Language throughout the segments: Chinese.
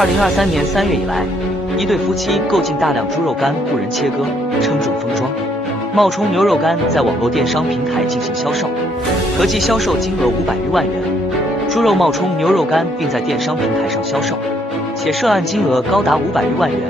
二零二三年三月以来，一对夫妻购进大量猪肉干，雇人切割，称重封装，冒充牛肉干在网络电商平台进行销售，合计销售金额五百余万元。猪肉冒充牛肉干，并在电商平台上销售，且涉案金额高达五百余万元。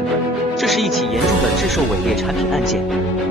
这是一起严重的制售伪劣产品案件。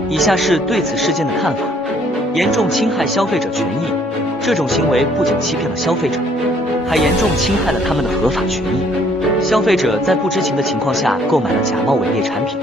以下是对此事件的看法：严重侵害消费者权益，这种行为不仅欺骗了消费者，还严重侵害了他们的合法权益。消费者在不知情的情况下购买了假冒伪劣产品，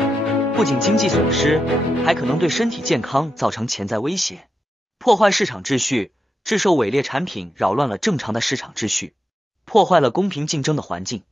不仅经济损失，还可能对身体健康造成潜在威胁，破坏市场秩序。制售伪劣产品扰乱了正常的市场秩序，破坏了公平竞争的环境，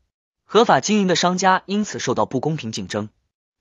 合法经营的商家因此受到不公平竞争，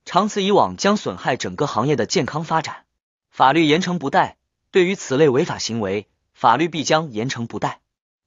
长此以往将损害整个行业的健康发展。法律严惩不贷，对于此类违法行为，法律必将严惩不贷。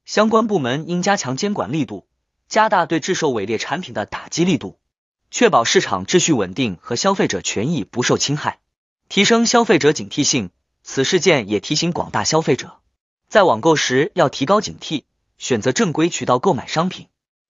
相关部门应加强监管力度，加大对制售伪劣产品的打击力度，确保市场秩序稳定和消费者权益不受侵害，提升消费者警惕性。此事件也提醒广大消费者。在网购时要提高警惕，选择正规渠道购买商品。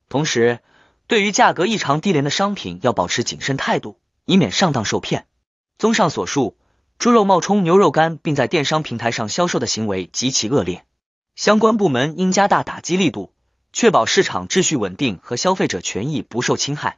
同时，对于价格异常低廉的商品要保持谨慎态度，以免上当受骗。综上所述，猪肉冒充牛肉干并在电商平台上销售的行为极其恶劣，相关部门应加大打击力度，确保市场秩序稳定和消费者权益不受侵害。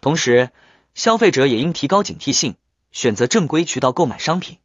同时，消费者也应提高警惕性，选择正规渠道购买商品。